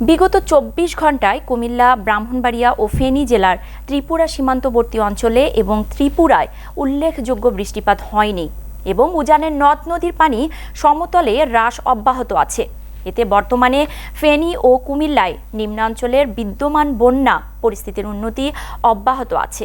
বিগত চব্বিশ ঘন্টায় কুমিল্লা, ব্রাহ্মণবাড়িয়া ও ফেনী জেলার ত্রিপুরা সীমান্তবর্তী অঞ্চলে এবং ত্রিপুরায় উল্লেখযোগ্য বৃষ্টিপাত হয়নি এবং উজানের নদ নদীর পানি সমতলে হ্রাস অব্যাহত আছে। এতে বর্তমানে ফেনী ও কুমিল্লায় নিম্নাঞ্চলের বিদ্যমান বন্যা পরিস্থিতির উন্নতি অব্যাহত আছে।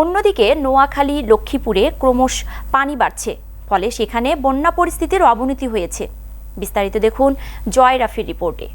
অন্যদিকে নোয়াখালী, লক্ষ্মীপুরে ক্রমশ পানি বাড়ছে, ফলে সেখানে বন্যা পরিস্থিতির অবনতি হয়েছে। বিস্তারিত দেখুন জয় রাফির রিপোর্টে।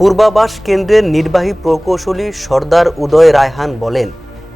পূর্বাবাস কেন্দ্রের নির্বাহী প্রকৌশলী সর্দার উদয় রায়হান বলেন,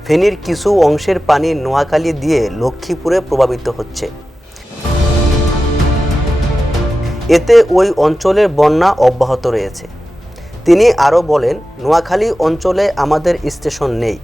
ফেনীর কিছু অংশের পানি নোয়াখালী দিয়ে লক্ষ্মীপুরে প্রভাবিত হচ্ছে। এতে ওই অঞ্চলের বন্যা অব্যাহত রয়েছে। তিনি আরও বলেন, নোয়াখালী অঞ্চলে আমাদের স্টেশন নেই।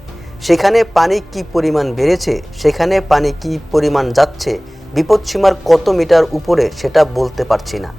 সেখানে পানি কি পরিমাণ বেড়েছে, সেখানে পানি কি পরিমাণ যাচ্ছে, বিপদসীমার কত মিটার উপরে সেটা বলতে পারছি না।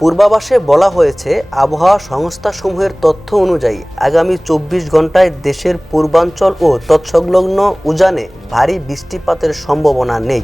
পূর্বাভাসে বলা হয়েছে, আবহাওয়া সংস্থাসমূহের তথ্য অনুযায়ী আগামী চব্বিশ ঘন্টায় দেশের পূর্বাঞ্চল ও তৎসংলগ্ন উজানে ভারী বৃষ্টিপাতের সম্ভাবনা নেই।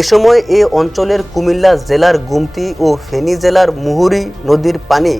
এ সময় এ অঞ্চলের কুমিল্লা জেলার গুমতি ও ফেনী জেলার মুহুরী নদীর পানি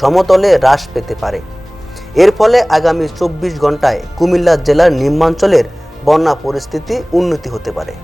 সমতলে হ্রাস পেতে পারে। এর ফলে আগামী চব্বিশ ঘন্টায় কুমিল্লা জেলার নিম্নাঞ্চলের বন্যা পরিস্থিতি উন্নতি হতে পারে।